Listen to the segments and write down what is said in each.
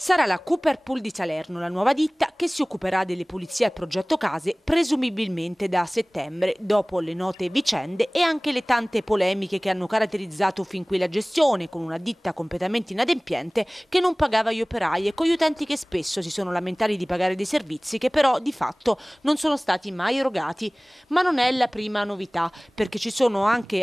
Sarà la Cooper Pool di Salerno, la nuova ditta che si occuperà delle pulizie al progetto case presumibilmente da settembre, dopo le note vicende e anche le tante polemiche che hanno caratterizzato fin qui la gestione, con una ditta completamente inadempiente che non pagava gli operai e con gli utenti che spesso si sono lamentati di pagare dei servizi che però di fatto non sono stati mai erogati. Ma non è la prima novità, perché ci sono anche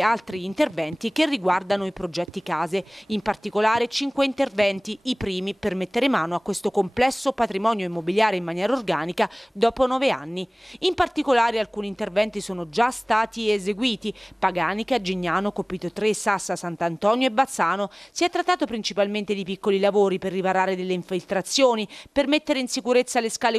altri interventi che riguardano i progetti case, in particolare cinque interventi, i primi per mettere mano a questo complesso patrimonio immobiliare in maniera organica dopo nove anni. In particolare alcuni interventi sono già stati eseguiti. Paganica, Gignano, Copito 3, Sassa, Sant'Antonio e Bazzano. Si è trattato principalmente di piccoli lavori per riparare delle infiltrazioni, per mettere in sicurezza le scale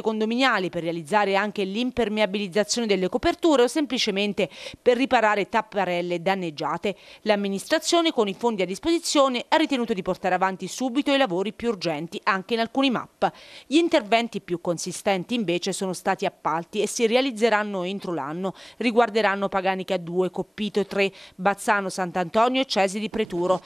condominiali, per realizzare anche l'impermeabilizzazione delle coperture o semplicemente per riparare tapparelle danneggiate. L'amministrazione con i fondi a disposizione ha ritenuto di portare avanti subito i lavori più urgenti, anche anche in alcuni map. Gli interventi più consistenti invece sono stati appalti e si realizzeranno entro l'anno. Riguarderanno Paganica 2, Coppito 3, Bazzano, Sant'Antonio e Cesi di Preturo.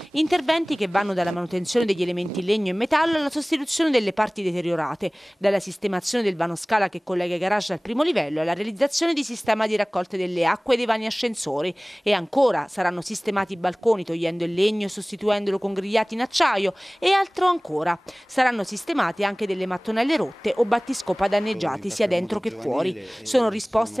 Interventi che vanno dalla manutenzione degli elementi legno e metallo alla sostituzione delle parti deteriorate, dalla sistemazione del vano scala che collega i garage al primo livello alla realizzazione di sistema di raccolta delle acque e dei vani ascensori. E ancora saranno sistemati i balconi togliendo il legno e sostituendolo con grigliati in acciaio e altro ancora. Saranno saranno sistemati anche delle mattonelle rotte o battiscopa danneggiati sia dentro che fuori. Sono risposte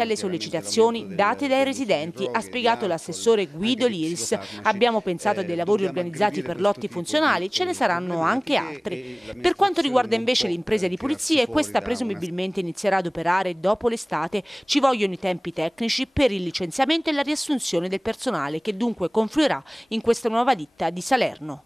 alle sollecitazioni date dai residenti, ha spiegato l'assessore Guido Liris. Abbiamo pensato a dei lavori organizzati per lotti funzionali, ce ne saranno anche altri. Per quanto riguarda invece l'impresa di pulizie, questa presumibilmente inizierà ad operare dopo l'estate. Ci vogliono i tempi tecnici per il licenziamento e la riassunzione del personale che dunque confluirà in questa nuova ditta di Salerno.